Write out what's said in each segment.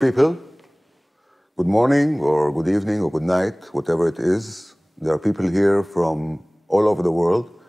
people. Good morning, or good evening, or good night, whatever it is. There are people here from all over the world.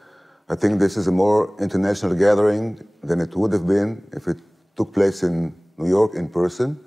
I think this is a more international gathering than it would have been if it took place in New York in person.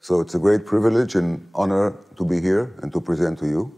So it's a great privilege and honor to be here and to present to you.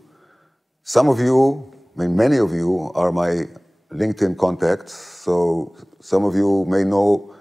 Some of you, I mean, many of you are my LinkedIn contacts, so some of you may know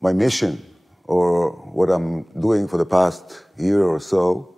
my mission or what I'm doing for the past year or so.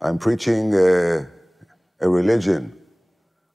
I'm preaching a, a religion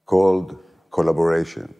called collaboration.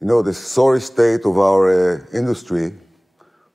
You know, the sorry state of our uh, industry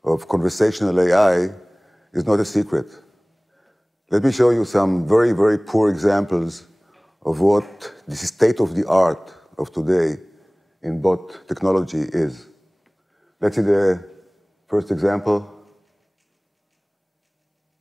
of conversational AI is not a secret. Let me show you some very, very poor examples of what the state of the art of today in bot technology is. Let's see the first example.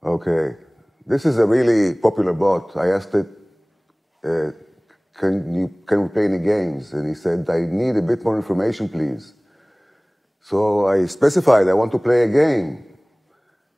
Okay, this is a really popular bot. I asked it, uh, can, you, can we play any games? And he said, I need a bit more information, please. So I specified I want to play a game.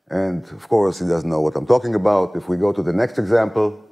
And of course, he doesn't know what I'm talking about. If we go to the next example,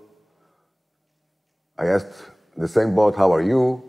I asked the same bot, how are you?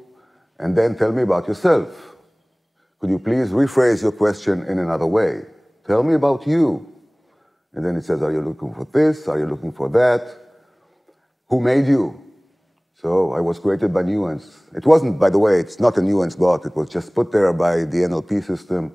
And then tell me about yourself. Could you please rephrase your question in another way? Tell me about you. And then it says, are you looking for this? Are you looking for that? Who made you? So I was created by Nuance. It wasn't, by the way, it's not a Nuance bot. It was just put there by the NLP system,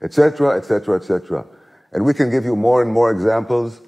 etc., etc., etc. And we can give you more and more examples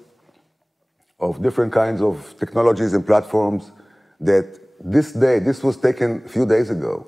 of different kinds of technologies and platforms that this day, this was taken a few days ago,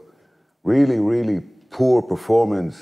really, really poor performance.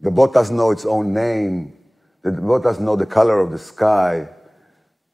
The bot doesn't know its own name. The bot doesn't know the color of the sky.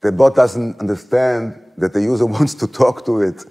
The bot doesn't understand that the user wants to talk to it.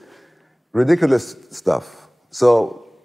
Ridiculous stuff. So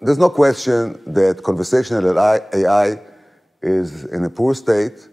there's no question that conversational AI is in a poor state.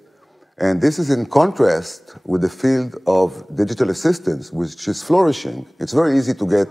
And this is in contrast with the field of digital assistance, which is flourishing. It's very easy to get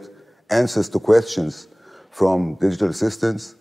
answers to questions from digital assistants,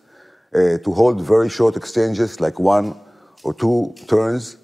uh, to hold very short exchanges, like one or two turns,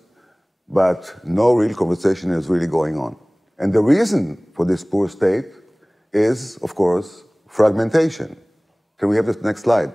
but no real conversation is really going on. And the reason for this poor state is, of course, fragmentation. Can we have this next slide?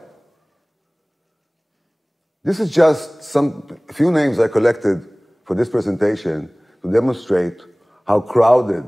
This is just some few names I collected for this presentation to demonstrate how crowded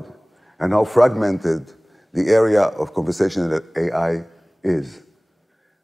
and how fragmented the area of conversational AI is.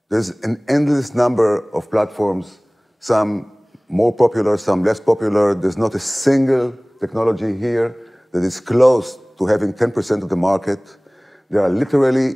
There's an endless number of platforms, some more popular, some less popular. There's not a single technology here that is close to having 10% of the market. There are literally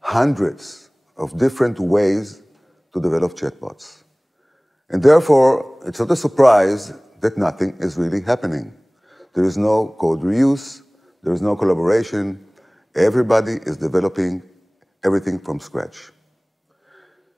hundreds of different ways to develop chatbots. And therefore, it's not a surprise that nothing is really happening. There is no code reuse, there is no collaboration. Everybody is developing everything from scratch.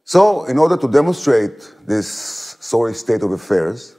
So, in order to demonstrate this sorry state of affairs,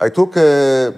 I took a,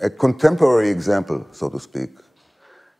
a contemporary example, so to speak.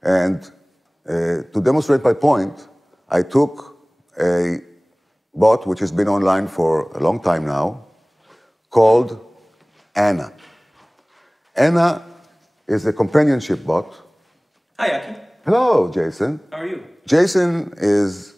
And uh, to demonstrate my point, I took a bot which has been online for a long time now, called Anna. Anna is a companionship bot. Hi, Yaki. Hello, Jason. How are you? Jason is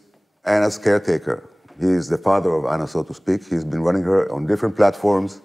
Anna's caretaker. He is the father of Anna, so to speak. He's been running her on different platforms.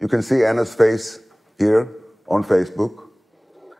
You can see Anna's face here on Facebook.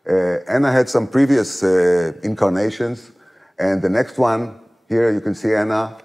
Uh, Anna had some previous uh, incarnations, and the next one here you can see Anna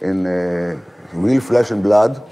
in uh, real flesh and blood.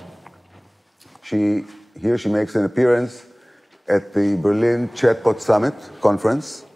She here she makes an appearance at the Berlin Chatbot Summit conference.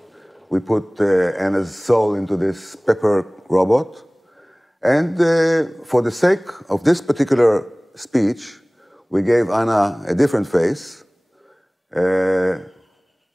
We put uh, Anna's soul into this pepper robot. And uh, for the sake of this particular speech, we gave Anna a different face. Uh,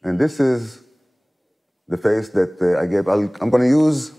and this is the face that uh, I gave. i am going to use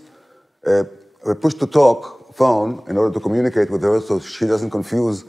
a, a push to talk phone in order to communicate with her so she doesn't confuse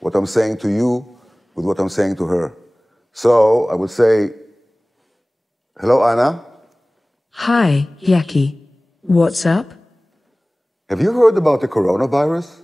what I'm saying to you with what I'm saying to her. So I would say, hello, Anna. Hi, Yaki. What's up? Have you heard about the coronavirus?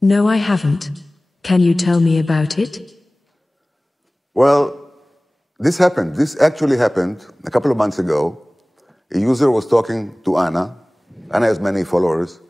No, I haven't. Can you tell me about it? Well, this happened. This actually happened a couple of months ago. A user was talking to Anna. Anna has many followers.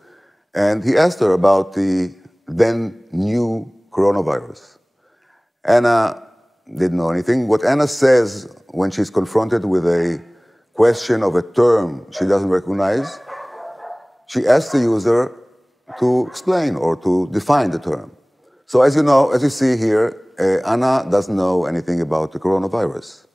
And he asked her about the then new coronavirus. Anna didn't know anything. What Anna says when she's confronted with a question of a term she doesn't recognize, she asks the user to explain or to define the term. So as you know, as you see here, uh, Anna doesn't know anything about the coronavirus.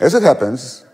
As it happens,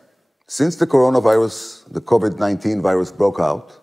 since the coronavirus, the COVID-19 virus broke out,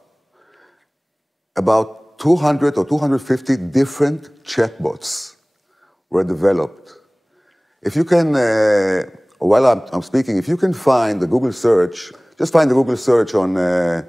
about 200 or 250 different chatbots were developed. If you can, uh, while I'm, I'm, speaking, if you can find the Google search, just find the Google search on uh,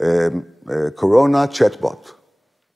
um, uh, Corona chatbot.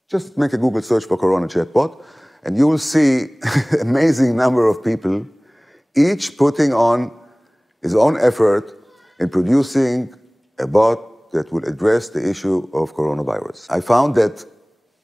Just make a Google search for Corona chatbot, and you will see amazing number of people, each putting on his own effort in producing a bot that will address the issue of coronavirus. I found that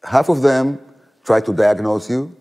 half of them try to diagnose you,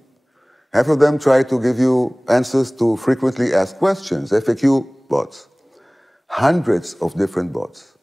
half of them try to give you answers to frequently asked questions, FAQ bots, hundreds of different bots.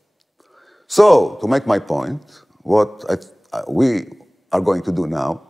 So, to make my point, what I, uh, we are going to do now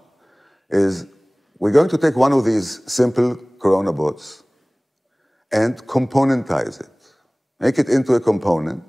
is we're going to take one of these simple Corona bots and componentize it, make it into a component.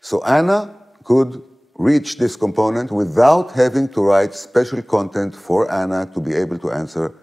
So Anna could reach this component without having to write special content for Anna to be able to answer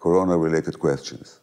Corona-related questions.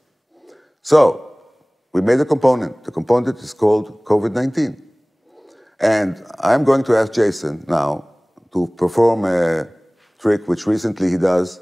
So we made a component. The component is called COVID-19. And I'm going to ask Jason now to perform a trick which recently he does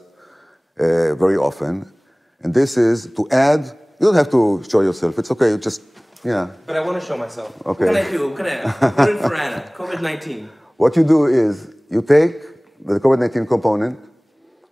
uh, very often. And this is to add, you don't have to show yourself, it's okay, you just, yeah. But I want to show myself. Okay. What can I do? What can I put in for Anna? COVID 19. What you do is you take the COVID 19 component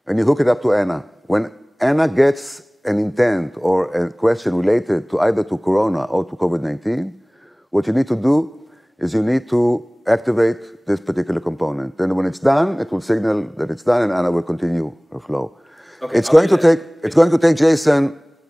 and you hook it up to Anna. When Anna gets an intent or a question related to either to Corona or to COVID 19, what you need to do is you need to activate this particular component. Then when it's done, it will signal that it's done and Anna will continue her flow. Okay, it's I'll going to take it's going to take Jason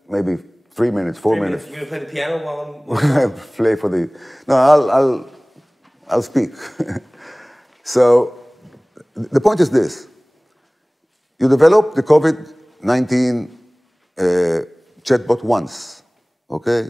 maybe three minutes, four three minutes. minutes. You're gonna play the piano while I'm play for the No, I'll I'll I'll speak. so the point is this. You develop the COVID-19 uh, chatbot once, okay?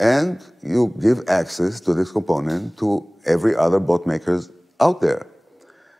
And you give access to this component to every other bot makers out there.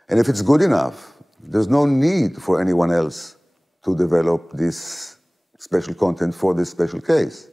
And if it's good enough, there's no need for anyone else to develop this special content for this special case.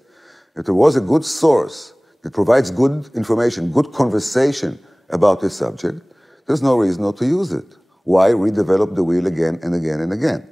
If there was a good source that provides good information, good conversation about this subject, there's no reason not to use it. Why redevelop the wheel again and again and again?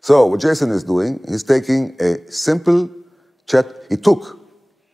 So what Jason is doing, he's taking a simple chat, he took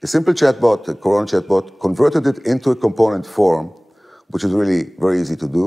a simple chatbot, a Corona chatbot, converted it into a component form, which is really very easy to do.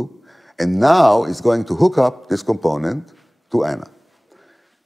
And now it's going to hook up this component to Anna.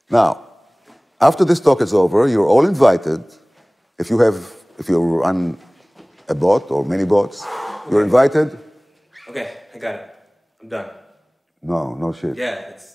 Now, after this talk is over, you're all invited. If you have, if you run a bot or many bots, you're invited. Okay, I got it. I'm done. No, no shit. Yeah, it's.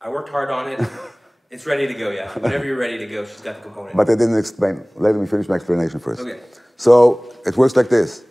I worked hard on it. It's ready to go, yeah. Whenever you're ready to go, she's got the component. But I didn't explain. Let me finish my explanation first. Okay. So it works like this.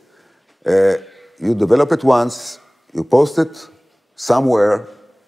Uh, you develop it once, you post it somewhere.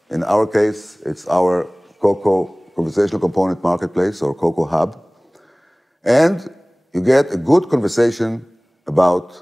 In our case, it's our Coco Conversational Component Marketplace or Coco Hub. And you get a good conversation about,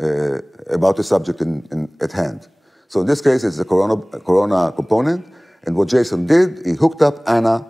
uh, about the subject in, in, at hand. So in this case, it's the Corona, Corona component. And what Jason did, he hooked up Anna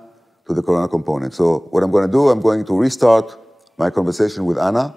to the Corona component. So what I'm going to do, I'm going to restart my conversation with Anna,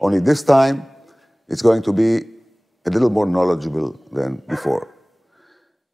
only this time it's going to be a little more knowledgeable than before.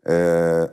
Uh,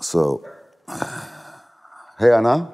so, hey Anna.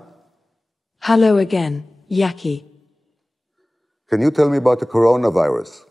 Hello again, Yaki. Can you tell me about the coronavirus?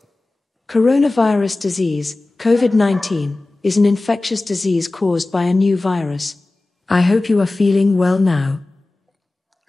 Coronavirus disease, COVID 19, is an infectious disease caused by a new virus. I hope you are feeling well now.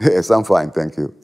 Yes, I'm fine, thank you.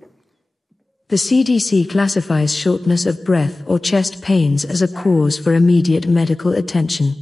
The CDC classifies shortness of breath or chest pains as a cause for immediate medical attention.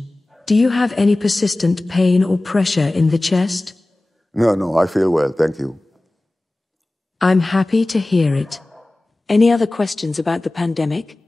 Do you have any persistent pain or pressure in the chest? No, no, I feel well, thank you. I'm happy to hear it. Any other questions about the pandemic?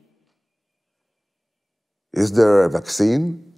Is there a vaccine?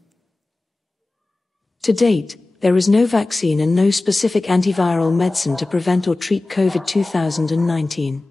To date, there is no vaccine and no specific antiviral medicine to prevent or treat COVID 2019.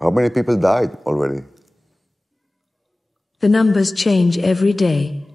How many people died already? The numbers change every day.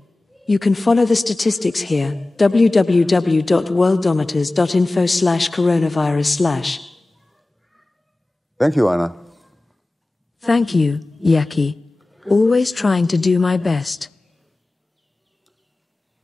You can follow the statistics here www.worldometers.info slash coronavirus slash. Thank you, Anna. Thank you, Yaki. Always trying to do my best.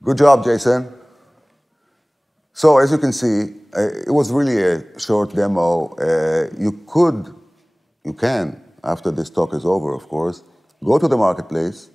Good job, Jason. So, as you can see, uh, it was really a short demo. Uh, you could, you can, after this talk is over, of course, go to the marketplace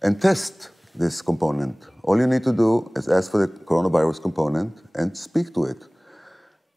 and test this component. All you need to do is ask for the coronavirus component and speak to it.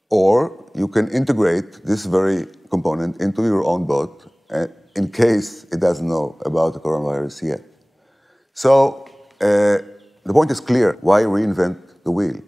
Or you can integrate this very component into your own bot uh, in case it doesn't know about the coronavirus yet. So uh, the point is clear. Why reinvent the wheel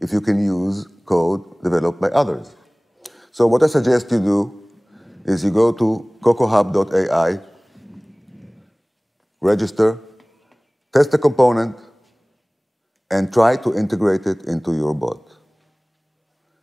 if you can use code developed by others? So what I suggest you do is you go to cocohub.ai, register, test the component, and try to integrate it into your bot.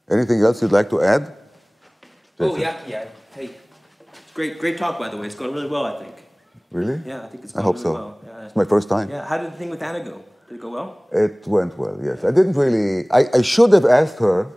Anything else you'd like to add? Oh yeah, yeah. Hey, it's great, great talk by the way. It's going really well, I think. Really? Yeah, I think it's I hope really so. well. Yeah. It's my first time. Yeah. How did the thing with Anna go? Did it go well? It went well, yes. I didn't really, I, I should have asked her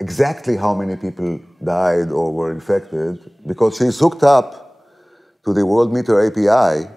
exactly how many people died or were infected because she's hooked up to the Worldometer API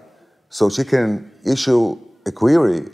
so she can issue a query,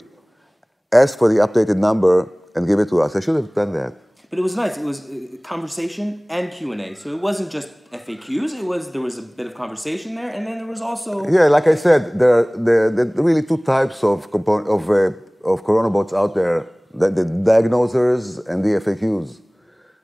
ask for the updated number, and give it to us. I should have done that. But it was nice. It was uh, conversation and Q and A. So it wasn't just FAQs. It was there was a bit of conversation there, and then there was also Yeah, like I said, there are, there, there are really two types of component of uh, of coronabots out there: the, the diagnosers and the FAQs,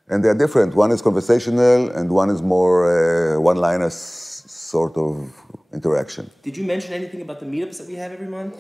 and they are different. One is conversational, and one is more uh, one-liner sort of interaction. Did you mention anything about the meetups that we have every month?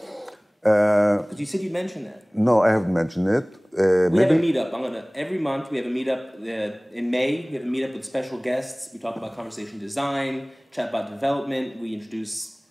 Uh, Because you said you mentioned that. no, I haven't mentioned it. Uh, We have a meetup. I'm gonna every month we have a meetup. Uh, in May we have a meetup with special guests. We talk about conversation design, chatbot development. We introduce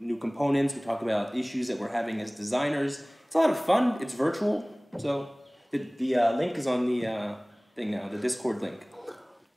new components. We talk about issues that we're having as designers. It's a lot of fun. It's virtual, so the the uh, link is on the uh, thing now. The Discord link.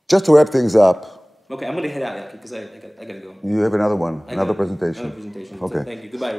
just to wrap things up, Okay, I'm gonna head out because I, I, got, I gotta go. you have another one, I another presentation. Another presentation. Okay. So thank you. Goodbye,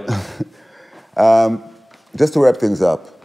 everyone. Just to wrap things up,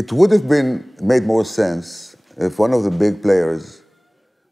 it would have been made more sense if one of the big players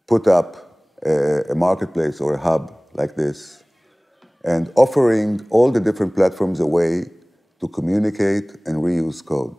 put up a, a marketplace or a hub like this and offering all the different platforms a way to communicate and reuse code.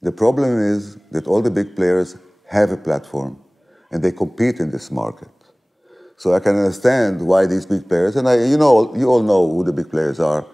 The problem is that all the big players have a platform and they compete in this market. So I can understand why these big players, and I, you know, you all know who the big players are,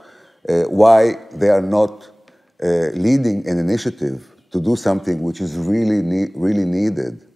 uh, why they are not uh, leading an initiative to do something which is really, ne- really needed,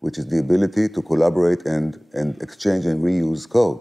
which is the ability to collaborate and, and exchange and reuse code.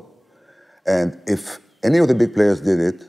And if any of the big players did it,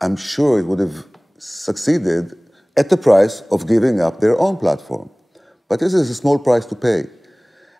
I'm sure it would have succeeded at the price of giving up their own platform. But this is a small price to pay.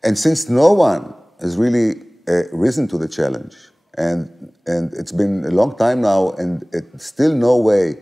And since no one has really uh, risen to the challenge, and, and it's been a long time now, and it's still no way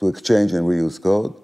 to exchange and reuse code,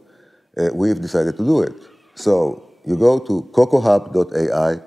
uh, we've decided to do it. So you go to cocohub.ai,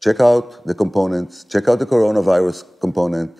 check out the components, check out the coronavirus component,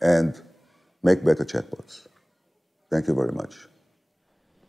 and make better chatbots. Thank you very much.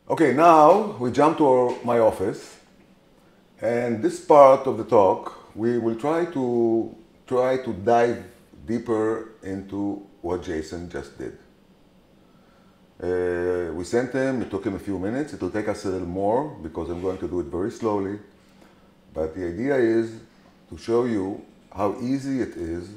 Okay, now we jump to our, my office, and this part of the talk we will try to try to dive deeper into what Jason just did. Uh, we sent him, it took him a few minutes. It will take us a little more because I'm going to do it very slowly. But the idea is to show you how easy it is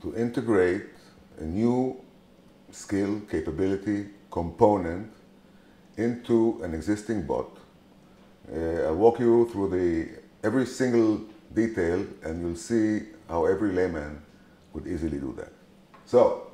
to integrate a new skill, capability, component into an existing bot. Uh, I'll walk you through the every single detail and you'll see how every layman could easily do that. So,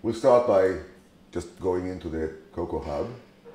we'll start by just going into the Coco Hub.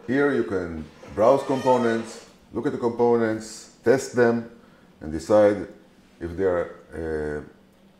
Here you can browse components, look at the components, test them, and decide if they're uh,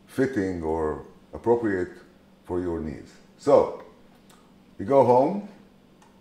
fitting or appropriate for your needs. So we go home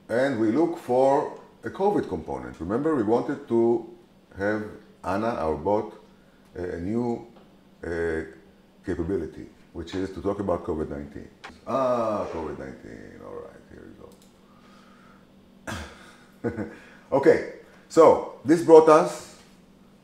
and we look for a COVID component. Remember, we wanted to have Anna, our bot, a new uh, capability, which is to talk about COVID-19. Ah, COVID-19, all right, here we go. okay, so this brought us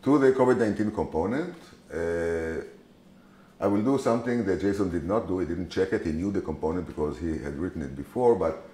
to the COVID-19 component. Uh, I will do something that Jason did not do. He didn't check it. He knew the component because he had written it before, but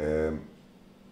um,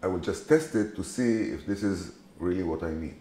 I will just test it to see if this is really what I mean.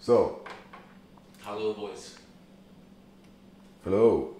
So, hello voice. Hello.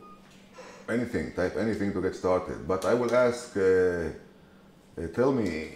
Anything, type anything to get started. But I will ask, uh, uh, tell me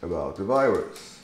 about the virus.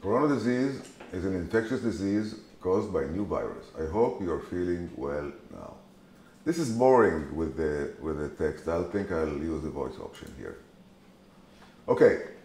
Corona disease is an infectious disease caused by new virus. I hope you are feeling well now. This is boring with the, with the text. I think I'll use the voice option here. Okay.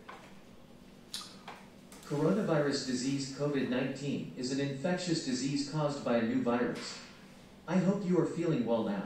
Coronavirus disease COVID-19 is an infectious disease caused by a new virus. I hope you are feeling well now.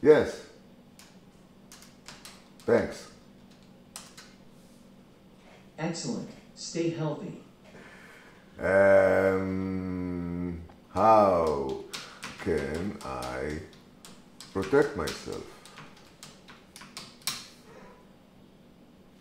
Yes. Thanks. Excellent. Stay healthy. Um, how can I protect myself?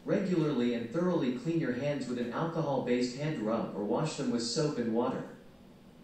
Regularly and thoroughly clean your hands with an alcohol-based hand rub or wash them with soap and water.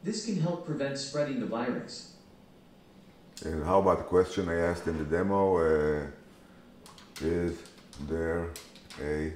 This can help prevent spreading the virus. And how about the question I asked in the demo? Uh, is there a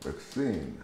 vaccine?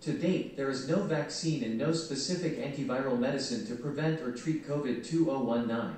To date, there is no vaccine and no specific antiviral medicine to prevent or treat COVID-2019.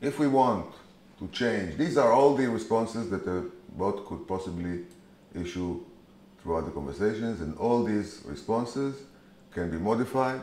If we want to change, these are all the responses that the bot could possibly issue throughout the conversations, and all these responses can be modified,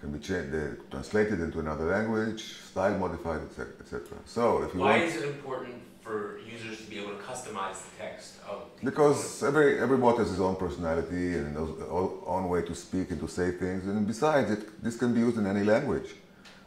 can be changed, translated into another language, style modified, etc. etc. So, if you why want, is it important for users to be able to customize the text of because every every bot has his own personality and his own way to speak and to say things, and besides, it, this can be used in any language.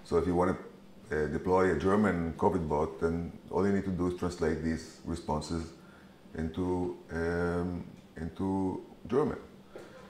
So, if you want to uh, deploy a German COVID bot, then all you need to do is translate these responses into um, into German.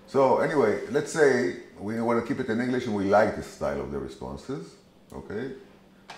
So anyway, let's say we want to keep it in English and we like the style of the responses. Okay.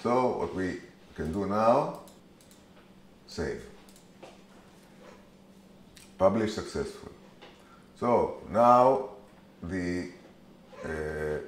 So what we can do now, save. Publish successful. So now the uh,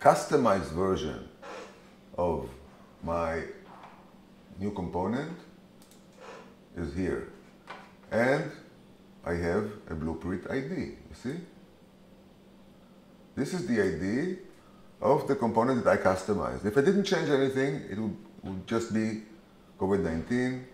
customized version of my new component is here. And I have a blueprint ID, you see? This is the ID of the component that I customized. If I didn't change anything, it would, would just be COVID-19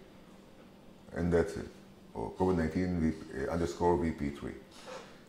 and that's it, or COVID-19 uh, underscore VP3.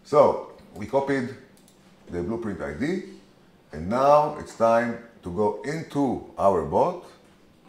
So we copied the blueprint ID and now it's time to go into our bot.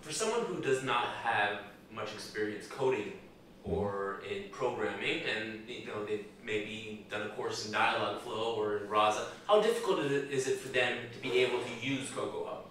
For someone who does not have much experience coding or in programming and you know they've maybe done a course in Dialogflow or in Rasa, how difficult is it, is it for them to be able to use CocoHub?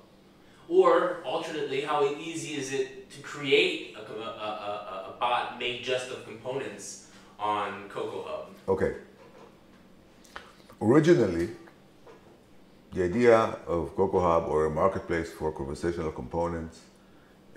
Or alternately, how easy is it to create a, a, a, a bot made just of components on CocoHub? Okay. Originally, the idea of CocoHub or a marketplace for conversational components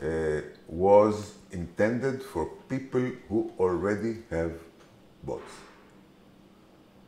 uh, was intended for people who already have bots.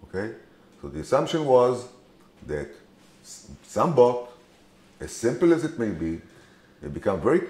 Okay? So the assumption was that some bot, as simple as it may be, may become very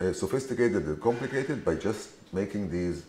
uh, sophisticated and complicated by just making these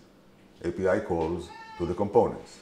API calls to the components.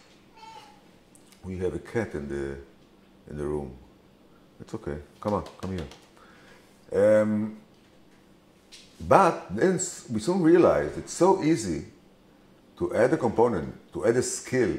We have a cat in the in the room. It's okay. Come on, come here. Um, but then we soon realized it's so easy to add a component, to add a skill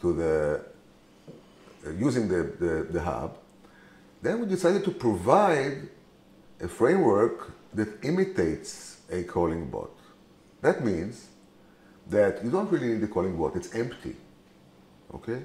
to the uh, using the, the, the hub. Then we decided to provide a framework that imitates a calling bot. That means that you don't really need a calling bot, it's empty. Okay?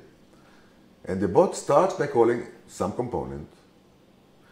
And the bot starts by calling some component,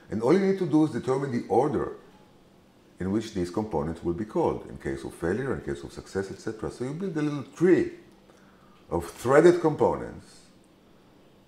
and all you need to do is determine the order in which these components will be called in case of failure, in case of success, etc. So you build a little tree of threaded components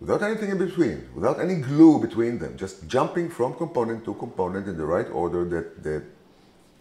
without anything in between, without any glue between them, just jumping from component to component in the right order that the,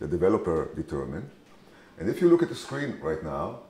the developer determined. And if you look at the screen right now,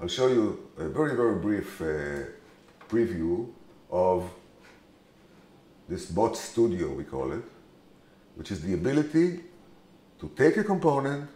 I'll show you a very, very brief uh, preview of this bot studio, we call it, which is the ability to take a component,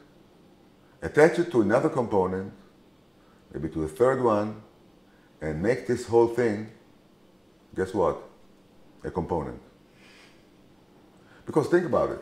attach it to another component, maybe to a third one, and make this whole thing, guess what? A component. Because think about it.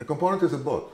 A component is a bot.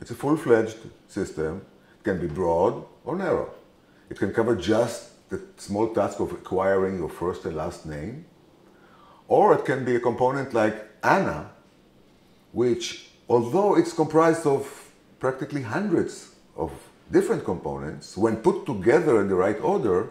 It's a full-fledged system. It can be broad or narrow. It can cover just the small task of acquiring your first and last name. Or it can be a component like Anna, which, although it's comprised of practically hundreds of different components, when put together in the right order,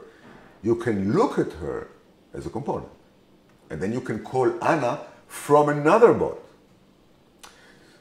you can look at her as a component. And then you can call Anna from another bot.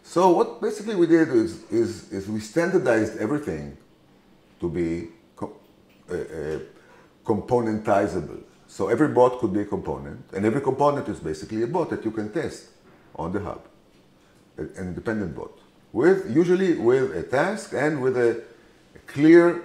So what basically we did is, is, is we standardized everything to be uh, uh, componentizable. So every bot could be a component, and every component is basically a bot that you can test on the hub, an independent bot, with usually with a task and with a, a clear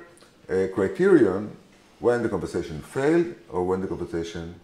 uh, criterion when the conversation failed or when the conversation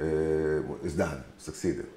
uh, is done, succeeded.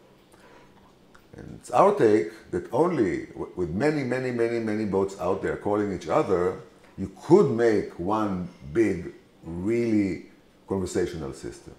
And it's our take that only with many, many, many, many bots out there calling each other, you could make one big, really conversational system.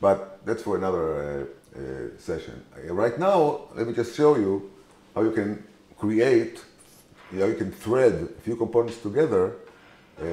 But that's for another uh, uh, session. Right now, let me just show you how you can create, how you can thread a few components together uh,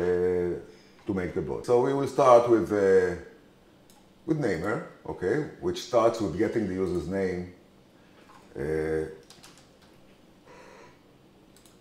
to make the bot. So we will start with, uh, with namer, okay, which starts with getting the user's name uh,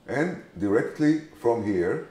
and directly from here,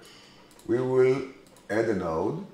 we will add a node,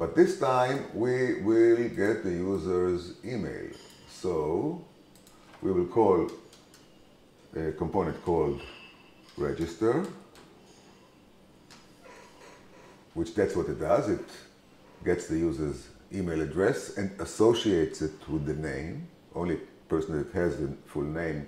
but this time we will get the user's email. So we will call a component called register, which that's what it does. It gets the user's email address and associates it with the name. Only person that has the full name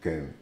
can,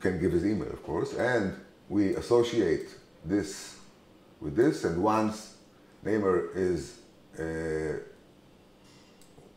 can give his email, of course, and we associate this with this, and once namer is uh,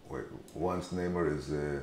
wait, once namer is uh,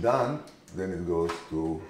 done, then it goes to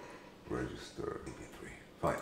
register MP3. Fine.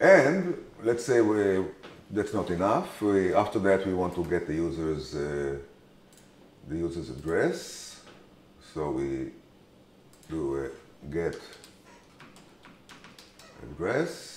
And let's say we, that's not enough. We, after that, we want to get the user's uh, the user's address. So we do a get address.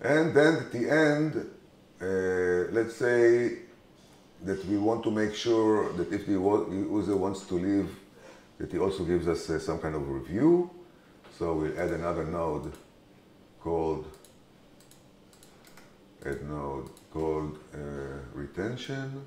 And then at the end, uh, let's say that we want to make sure that if the user wants to leave, that he also gives us uh, some kind of review. So we'll add another node called add node called uh, retention.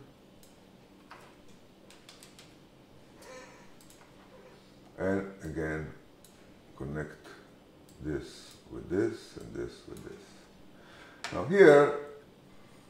and again connect this with this and this with this. Now here,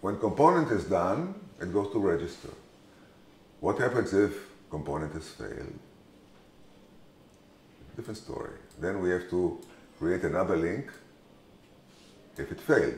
when component is done, it goes to register. What happens if component has failed? Different story. Then we have to create another link if it failed.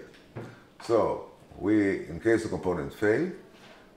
So we, in case the component failed,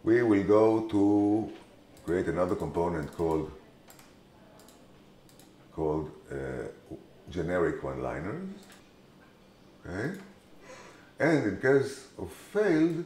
we will go to create another component called called uh, generic one-liners. Okay? And in case of failed,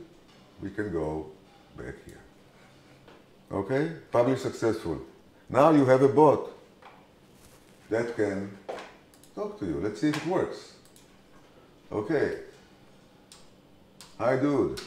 we can go back here. Okay? Publish successful. Now you have a bot that can talk to you. Let's see if it works. Okay. Hi, dude.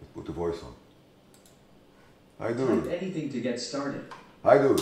Let's put the voice on. Hi, I Type do. anything to get started. I do.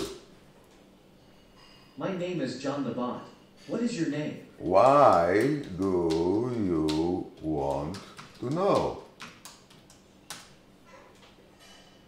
My name is John the Bot. What is your name? Why do you want to know?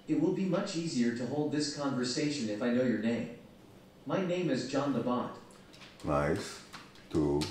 It will be much easier to hold this conversation if I know your name. My name is John the Bot. Nice to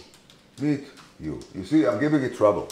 meet you. You see, I'm giving you trouble.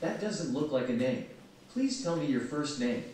That doesn't look like a name. Please tell me your first name.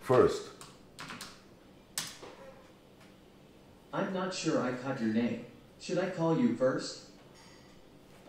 First, I'm not sure I caught your name. Should I call you first?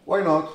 why not?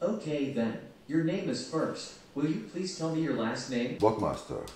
Okay then. Your name is first. Will you please tell me your last name? Botmaster.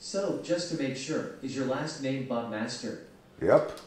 So, just to make sure, is your last name Botmaster? Yep.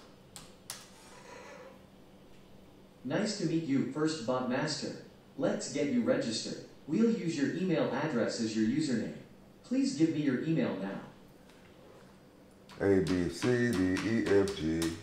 Nice to meet you, first Botmaster. Let's get you registered. We'll use your email address as your username. Please give me your email now. A, B, C, D, E, F, G.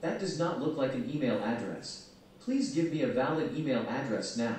That does not look like an email address. Please give me a valid email address now.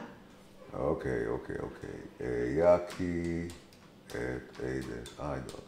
Okay, okay, okay. Uh, Yaki at a-i.com.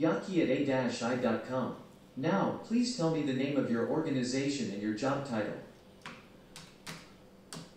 Yaki at a-i.com. Now, please tell me the name of your organization and your job title.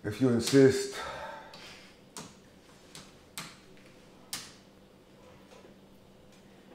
If you insist,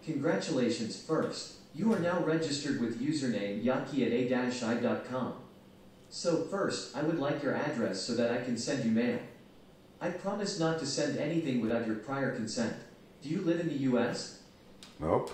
Congratulations first. You are now registered with username yaki at a-i.com. So first, I would like your address so that I can send you mail. I promise not to send anything without your prior consent. Do you live in the US? nope.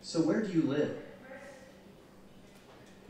So where do you live?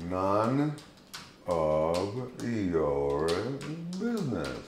None of your business.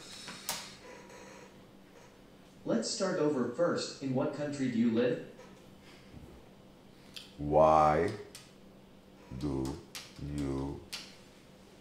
Let's start over first. In what country do you live? Why do you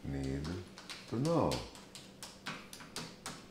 need to know?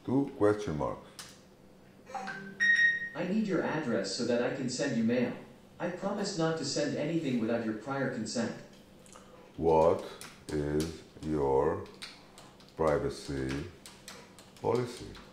Two question marks. I need your address so that I can send you mail. I promise not to send anything without your prior consent. What is your privacy policy?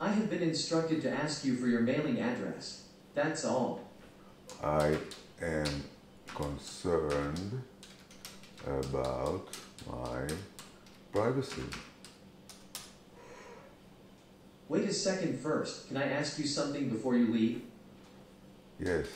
I have been instructed to ask you for your mailing address. That's all. I am concerned about my privacy. Wait a second first. Can I ask you something before you leave? Yes,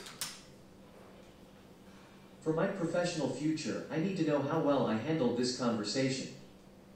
For my professional future, I need to know how well I handled this conversation.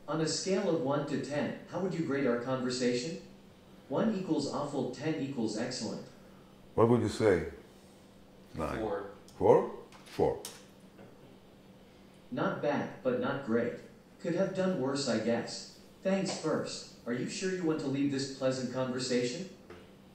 On a scale of 1 to 10, how would you grade our conversation? 1 equals awful, 10 equals excellent. what would you say? Nine. Four. Four? Four. Not bad, but not great. Could have done worse, I guess. Thanks first. Are you sure you want to leave this pleasant conversation?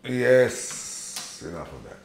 Yes, enough of that.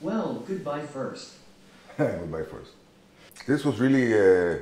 Well, goodbye first. Goodbye first. This was really a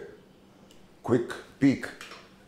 quick peek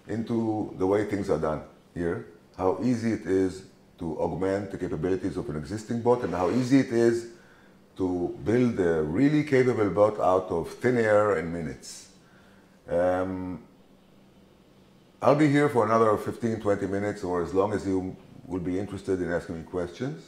into the way things are done here, how easy it is to augment the capabilities of an existing bot, and how easy it is to build a really capable bot out of thin air in minutes. Um, I'll be here for another 15, 20 minutes, or as long as you will be interested in asking me questions.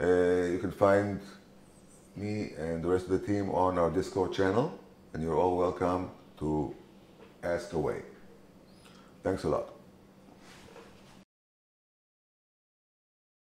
Uh, you can find me and the rest of the team on our Discord channel, and you're all welcome to ask away. Thanks a lot.